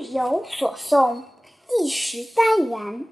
有所诵第十单元，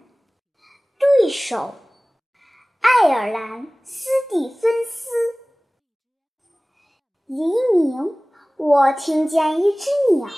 对手，爱尔兰斯蒂芬斯。黎明，我听见一只鸟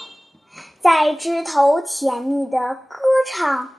在枝头甜蜜的歌唱，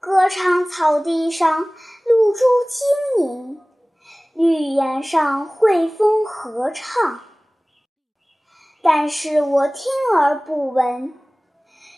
歌唱草地上露珠晶莹，绿原上惠风合唱。但是我听而不闻，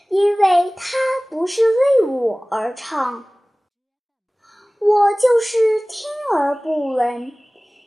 因为它不是为我而唱。我就是听而不闻，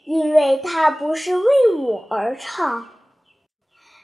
因为它不是为我而唱。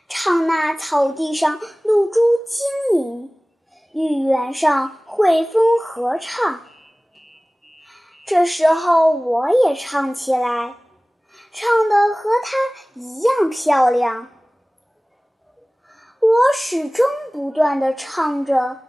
唱那草地上露珠晶莹，绿原上惠风和唱。这时候我也唱起来，唱得和它一样漂亮。始终不断地唱着，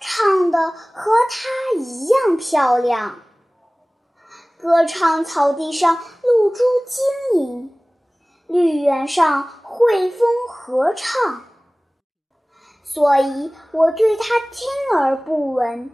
唱得和它一样漂亮。歌唱草地上露珠晶莹，绿原上惠风和唱。所以我对它听而不闻，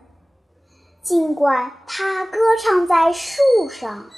尽管它歌唱在树上。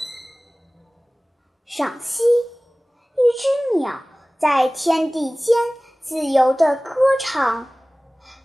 赏析：一只鸟在天地间。自由地歌唱，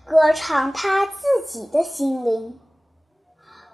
歌唱他自己的心灵，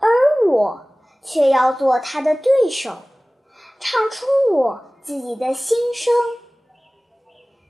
而我却要做他的对手，唱出我自己的心声。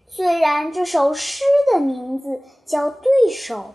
虽然这首诗的名字叫《对手》，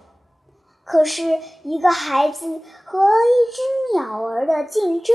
可是一个孩子和一只鸟儿的竞争，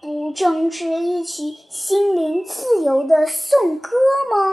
不正是一曲心灵自由的颂歌吗？